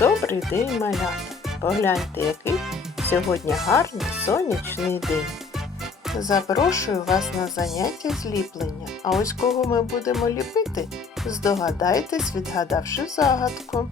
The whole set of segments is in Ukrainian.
Добрий день, малята! Погляньте, який сьогодні гарний сонячний день. Запрошую вас на заняття зліплення. А ось кого ми будемо ліпити, здогадайтесь, відгадавши загадку.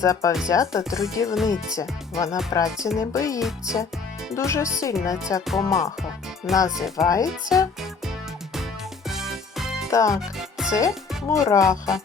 Заповзята трудівниця, вона праці не боїться. Дуже сильна ця комаха. Називається. Так, це мураха.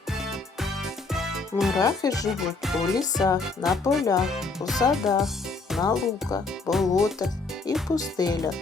Мурахи живуть у лісах, на полях, у садах, на луках, болотах і пустелях,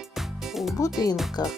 у будинках.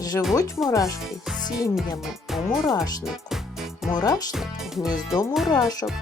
Живуть мурашки сім'ями у мурашнику. Мурашник гніздо мурашок,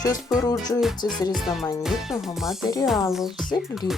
що споруджується з різноманітного матеріалу в землі,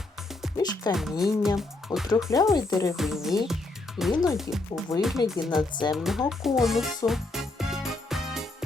між камінням, у трухлявій деревині, іноді у вигляді надземного конусу.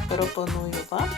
Пропоную вам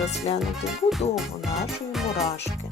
розглянути будову нашої мурашки.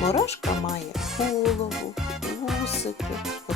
Мурашка має голову, вусики,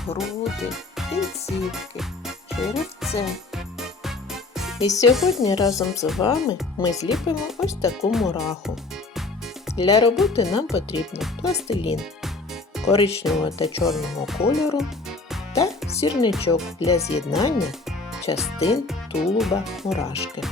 груди, кінцівки, черевце. І сьогодні разом з вами ми зліпимо ось таку мураху. Для роботи нам потрібно пластилін коричневого та чорного кольору та сірничок для з'єднання частин тулуба мурашки.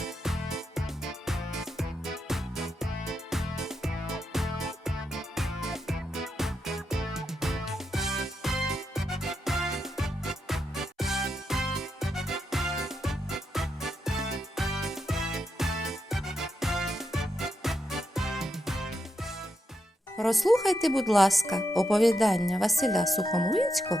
Розслухайте, будь ласка, оповідання Василя Сухомлинського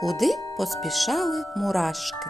Куди поспішали мурашки.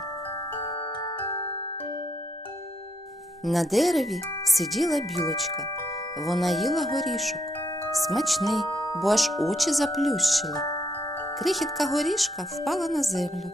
На дереві сиділа білочка. Вона їла горішок. Смачний, бо аж очі заплющила. Крихітка горішка впала на землю.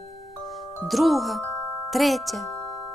Друга, третя.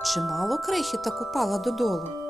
Чимало крихіток упала додолу.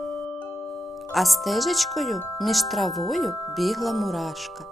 А стежечкою між травою бігла мурашка,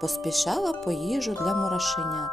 поспішала по їжу для мурашенят.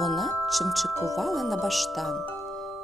Вона чимчикувала на баштан.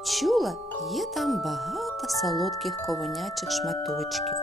Чула, є там багато солодких ковонячих шматочків.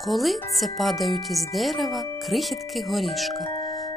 Коли це падають із дерева крихітки горішка,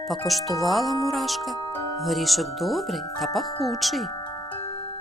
покоштувала мурашка, горішок добрий та пахучий.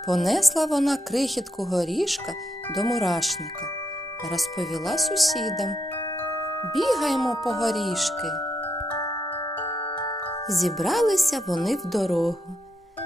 Понесла вона крихітку горішка до мурашника, розповіла сусідам. Бігаємо по горішки. Зібралися вони в дорогу,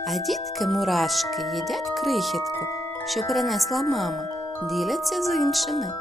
а дітки мурашки їдять крихітку, що принесла мама, діляться з іншими.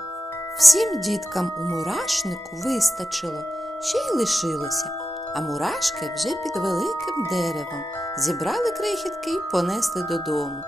Всім діткам у мурашнику вистачило, ще й лишилося, а мурашки вже під великим деревом зібрали крихітки й понесли додому.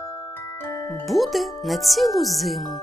Буде на цілу зиму.